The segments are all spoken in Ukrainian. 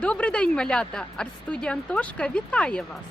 Добрий день, малята! Арт-студія Антошка вітає вас!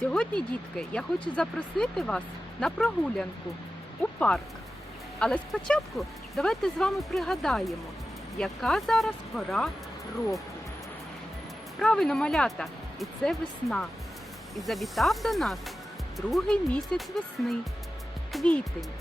Сьогодні, дітки, я хочу запросити вас на прогулянку у парк. Але спочатку давайте з вами пригадаємо, яка зараз пора року. Правильно, малята, і це весна. І завітав до нас другий місяць весни квітень.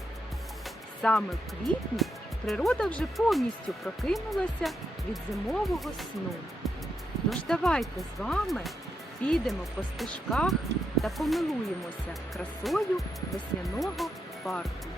Саме в квітні природа вже повністю прокинулася від зимового сну. Тож давайте з вами підемо по стежках та помилуємося красою весняного парку.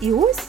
І ось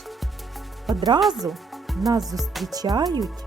одразу нас зустрічають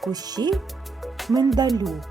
кущі миндалю.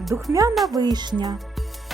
Духмяна вишня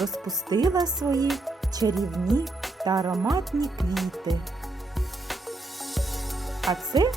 розпустила свої чарівні та ароматні квіти. А це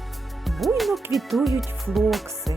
буйно квітують флокси.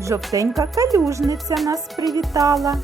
Жовтенька калюжниця нас привітала.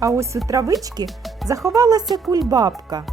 А ось у травички заховалася кульбабка,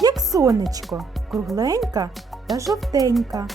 як сонечко, кругленька та жовтенька.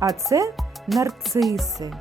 А це нарциси.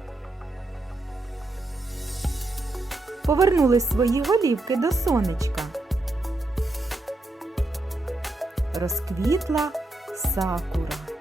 Повернули свої голівки до сонечка. Розквітла сакура.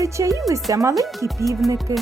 Причаїлися маленькі півники.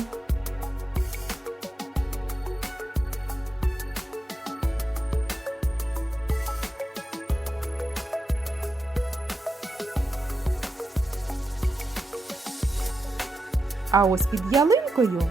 А ось під ялинкою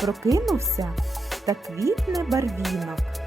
прокинувся та квітне барвінок.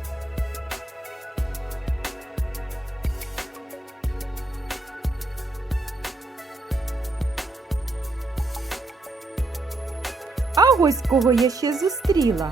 А ось кого я ще зустріла.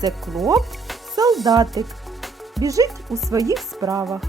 Це клоп, солдатик. Біжить у своїх справах.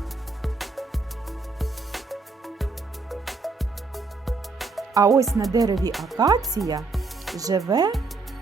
А ось на дереві акація живе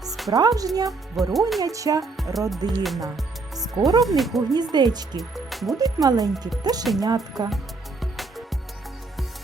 справжня вороняча родина. Скоро в них у гніздечки будуть маленькі пташенятка.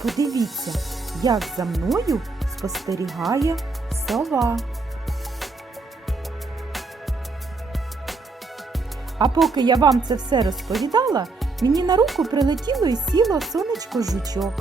Подивіться, як за мною спостерігає сова. А поки я вам це все розповідала, мені на руку прилетіло і сіло сонечко жучок.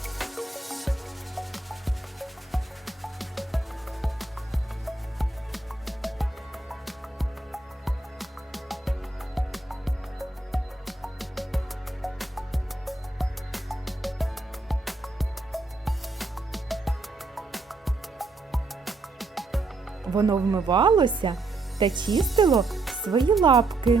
Воно вмивалося та чистило свої лапки.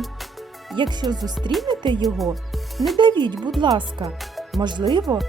Якщо зустрінете його, не давіть, будь ласка, можливо,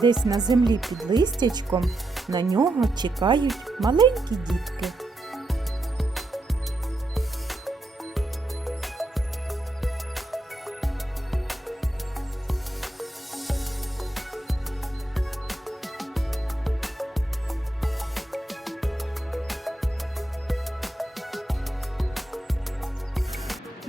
десь на землі під листячком на нього чекають маленькі дітки.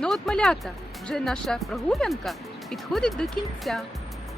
Ну от малята, вже наша прогулянка підходить до кінця.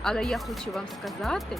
Але я хочу вам сказати,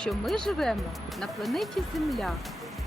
що ми живемо на планеті Земля,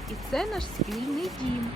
і це наш спільний дім.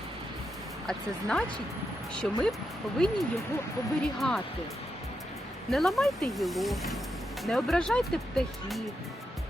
А це значить, що ми повинні його оберігати. Не ламайте гілок, не ображайте птахів,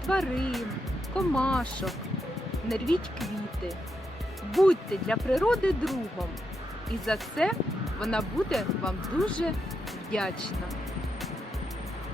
тварин, комашок, не рвіть квіти. Будьте для природи другом, і за це вона буде вам дуже вдячна.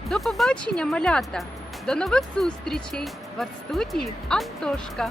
До побачення, малята! До нових зустрічей в арт-студії Антошка.